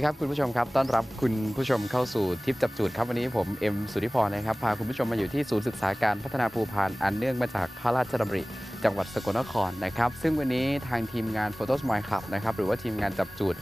ดีครับคุณผู้ชมครับต้อนรับคุณผู้ชมเข้าสู่ทิปจับจูดครับวันนี้ผมเอ็มสุธิพรนะครับพาคุณผู้ชมมาอยู่ที่ศูนย์ศึกษาการพัฒนาภูพานอันเนื่องมาจากพระราชดำริจังหวัดสกลนครนะครับซึ่งวันนี้ทางทีมงาน Photo Smile Club นะครับหรือว่าทีมงานจับจูด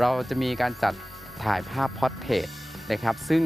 เราจะมีการจัดถ่ายภาพพอร์เทรตนะครับซึ่ง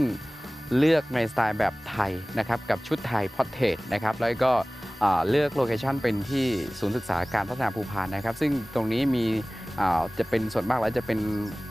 เลือกในสไตล์แบบไทยนะครับกับชุดไทยพอร์เทรตนะครับแล้วก็เลือกโลเคชันเป็นที่ศูนย์ศึกษาการพัฒนาภูพานนะครับซึ่งตรงนี้มีจะเป็นส่วนมากแล้วจะเป็น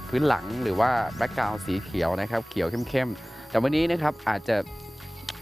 พื้นหลังหรือว่าแบ็กกราวด์สีเขียวนะครับเขียวเข้มๆ แต่วันนี้นะครับอาจจะ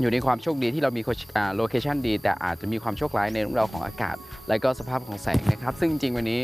อยู่ในความโชคดีที่เรามีโลเคชันดี แต่อาจจะมีความโชคร้ายในเรื่องราวของอากาศ และก็สภาพของแสงนะครับ ซึ่งจริงวันนี้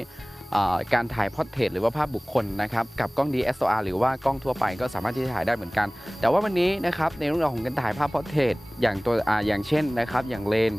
การถ่ายพอร์เทรตหรือว่าภาพบุคคลนะครับกับกล้อง DSLR หรือว่ากล้องทั่วไปก็สามารถที่จะถ่ายได้เหมือนกัน แต่ว่าวันนี้นะครับในเรื่องราวของการถ่ายภาพพอร์เทรตอย่างตัวออย่างเช่นนะครับอย่างเลน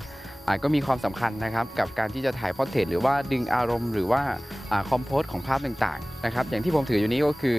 ก็มีความสำคัญนะครับกับการที่จะถ่ายพอร์เทรตหรือว่าดึงอารมณ์หรือว่าคอมโพสของภาพต่างๆนะครับอย่างที่ผมถืออยู่นี้ก็คือ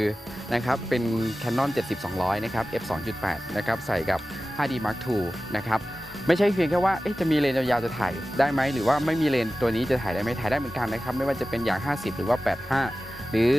นะครับเป็น Canon 70-200 นะครับ f 2.8 นะครับใส่กับ 5D Mark II นะครับไม่ใช่เพียงแค่ว่าจะมีเลนส์ยาวๆจะถ่ายได้ไหมหรือว่าไม่มีเลนส์ตัวนี้จะถ่ายได้ไหมถ่ายได้เหมือนกันนะครับไม่ว่าจะเป็นอย่าง 50 หรือว่า 85 หรือ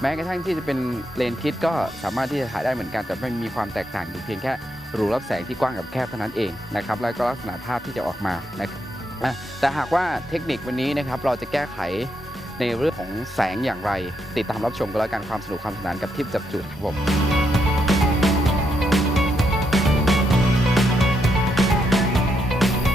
แม้กระทั่งที่จะเป็นเลนส์คิดก็สามารถที่จะถ่ายได้เหมือนกัน แต่ไม่มีความแตกต่างอยู่เพียงแค่ รูรับแสงที่กว้างกับแคบเท่านั้นเองนะครับแล้วก็ลักษณะภาพที่จะออกมานะครับแต่หากว่าเทคนิควันนี้นะครับเราจะแก้ไขในเรื่องของแสงอย่างไร ติดตามรับชมกันแล้วกันความสนุกความสนานกับทิปจับจุดครับผม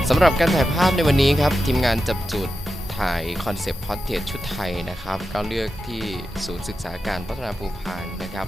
สำหรับการถ่ายภาพในวันนี้ครับ ทีมงานจับจุดถ่ายคอนเซปต์พอร์เทรตชุดไทยนะครับ ก็เลือกที่ศูนย์ศึกษาการพัฒนาภูพานนะครับ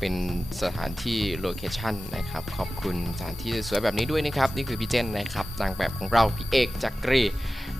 เป็นสถานที่โลเคชั่นนะครับ ขอบคุณสถานที่สวยแบบนี้ด้วยนะครับ นี่คือพี่เจนนะครับนางแบบของเราพี่เอกจักรี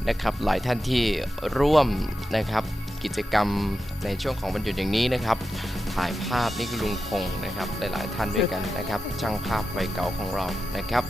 นะครับ หลายท่านที่ร่วมนะครับกิจกรรมในช่วงของวันหยุดอย่างนี้นะครับ ถ่ายภาพนี่คือลุงพงศ์นะครับ หลายๆท่านด้วยกันนะครับ ช่างภาพวัยเก่าของเรานะครับ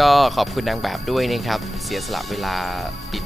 ก็ขอบคุณนางแบบด้วยนะครับ เสียสละเวลา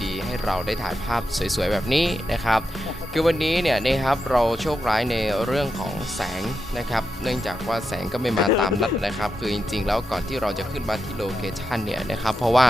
ดีๆ ให้เราได้ถ่ายภาพสวยๆ แบบนี้นะครับ คือวันนี้เนี่ยนะครับเราโชคร้ายในเรื่องของแสงนะครับ เนื่องจากว่าแสงก็ไม่มาตามนัดนะครับ คือจริงๆ แล้วก่อนที่เราจะขึ้นมาที่โลเคชันเนี่ยนะครับ เพราะว่า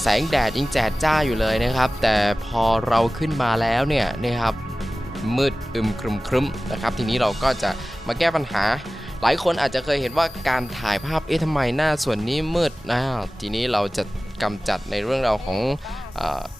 แสงแดดยังแจดจ้าอยู่เลยนะครับ แต่พอเราขึ้นมาแล้วเนี่ยนะครับมืดอึมครึมครึมนะครับ ทีนี้เราก็จะมาแก้ปัญหา หลายคนอาจจะเคยเห็นว่าการถ่ายภาพเอ๊ะทำไมหน้าส่วนนี้มืดนะทีนี้เราจะกำจัดในเรื่องราวของ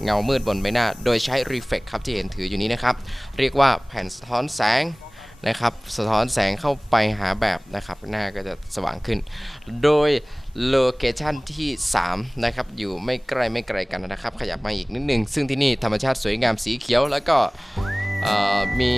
เงามืดบนใบหน้า โดยใช้ Reflect ครับที่เห็นถืออยู่นี้นะครับ เรียกว่าแผ่นสะท้อนแสงนะครับสะท้อนแสงเข้าไปหาแบบนะครับหน้าก็จะสว่างขึ้น โดยโลเคชันที่ 3 นะครับ อยู่ไม่ใกล้ไม่ไกลกันนะครับ ขยับมาอีกนิดนึง ซึ่งที่นี่ธรรมชาติสวยงามสีเขียว แล้วก็มี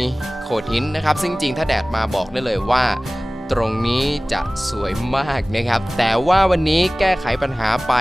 โขดหินนะครับ ซึ่งจริงถ้าแดดมาบอกได้เลยว่า ตรงนี้จะสวยมากนะครับ แต่ว่าวันนี้แก้ไขปัญหาไป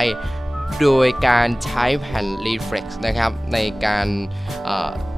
โดยการใช้แผ่น Reflex นะครับ ในการ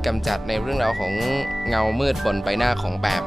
กำจัดในเรื่องราวของเงามืดบนใบหน้าของแบบ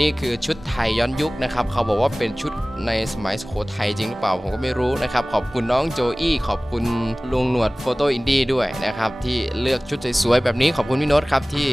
นี่คือชุดไทยย้อนยุคนะครับ เขาบอกว่าเป็นชุดในสมัยสุโขทัยจริงหรือเปล่า ผมก็ไม่รู้นะครับ ขอบคุณน้องโจอี้ขอบคุณลุงหนวดโฟโต้อินดี้ด้วยนะครับ ที่เลือกชุดสวยๆแบบนี้ขอบคุณพี่โน้ตครับที่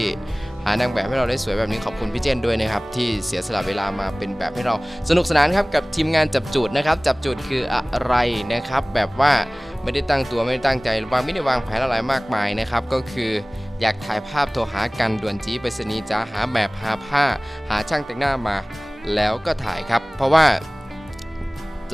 หานางแบบให้เราได้สวยแบบนี้ขอบคุณพี่เจนด้วยนะครับที่เสียสละเวลามาเป็นแบบให้เราสนุกสนานครับกับทีมงานจับจูดนะครับจับจูดคืออะไรนะครับแบบว่าไม่ได้ตั้งตัวไม่ได้ตั้งใจวางไม่ได้วางแผนอะไรมากมายนะครับก็คืออยากถ่ายภาพโทรหากันด่วนจีไปรษณีจ้าหาแบบหาผ้า หาช่างแต่งหน้ามา แล้วก็ถ่ายครับ เพราะว่า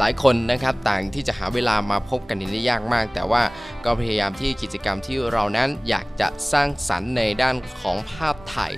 หลายคนนะครับต่างที่จะหาเวลามาพบกันนี่ได้ยากมาก แต่ว่าก็พยายามที่กิจกรรมที่เรานั้นอยากจะสร้างสรรค์ในด้านของภาพถ่าย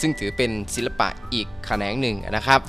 ซึ่งถือเป็นศิลปะอีกแขนงหนึ่งนะครับ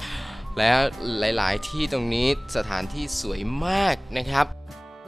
และหลาย ๆ ที่ตรงนี้สถานที่สวยมากนะครับ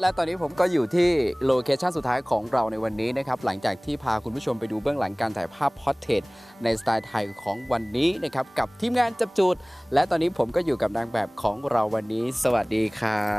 และตอนนี้ผมก็อยู่ที่โลเคชันสุดท้ายของเราในวันนี้นะครับ หลังจากที่พาคุณผู้ชมไปดูเบื้องหลังการถ่ายภาพพอร์เทรตในสไตล์ไทยของวันนี้นะครับ กับทีมงานจับจูด และตอนนี้ผมก็อยู่กับนางแบบของเราวันนี้ สวัสดีครั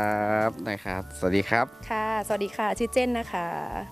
บนะครับ สวัสดีครับ ค่ะ สวัสดีค่ะ ชื่อเจนนะคะ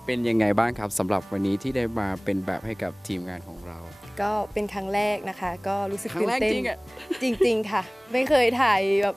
เป็นยังไงบ้างครับสำหรับวันนี้ที่ได้มาเป็นแบบให้กับทีมงานของเรา ก็เป็นครั้งแรกนะคะ ก็รู้สึกครั้งแรกตื่นจริเต้นงอะจริง ๆ ค่ะ ไม่เคยถ่ายแบบ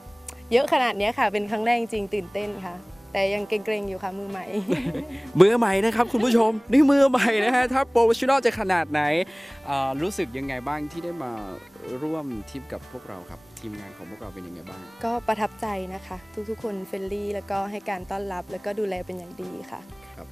เยอะขนาดเนี้ยค่ะ เป็นครั้งแรกจริงตื่นเต้นค่ะ แต่ยังเกรงๆอยู่ค่ะมือใหม่ มือใหม่นะครับคุณผู้ชม นี่มือใหม่นะฮะถ้าโปรเฟชชั่นอลจะขนาดไหนอ่ารู้สึกยังไงบ้างที่ได้มาร่วมทริปกับพวกเราครับ ทีมงานของพวกเราเป็นยังไงบ้าง ก็ประทับใจนะคะ ทุกๆ คนเฟรนลี่ แล้วก็ให้การต้อนรับแล้วก็ดูแลเป็นอย่างดีค่ะครับ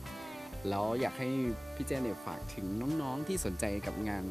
แล้วอยากให้พี่เจนเนี่ยฝากถึงน้องๆที่สนใจกับงาน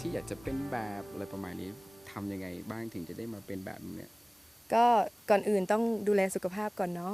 ที่อยากจะเป็นแบบอะไรประมาณนี้ทำยังไงบ้างถึงจะได้มาเป็นแบบนี้เนี่ย ก็ก่อนอื่นต้องดูแลสุขภาพก่อนเนาะ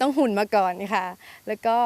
ต้องหุ่นมาก่อนค่ะ แล้วก็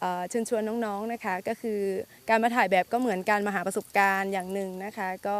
เอ่อเชิญชวนน้องๆนะคะ ก็คือการมาถ่ายแบบก็เหมือนการมาหาประสบการณ์อย่างหนึ่งนะคะ ก็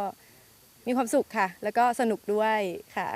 มีความสุขค่ะ แล้วก็สนุกด้วยค่ะ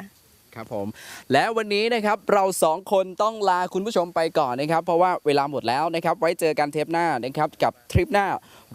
ครับผมและวันนี้นะครับเราสองคนต้องลาคุณผู้ชมไปก่อนนะครับ เพราะว่าเวลาหมดแล้วนะครับ ไว้เจอกันเทปหน้านะครับกับทริปหน้า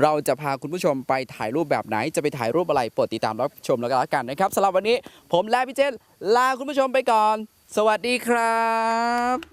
เราจะพาคุณผู้ชมไปถ่ายรูปแบบไหน จะไปถ่ายรูปอะไรโปรดติดตามรับชมแล้วกันแล้วกันนะครับสำหรับวันนี้ผมและพี่เจนลาคุณผู้ชมไปก่อน สวัสดีครับ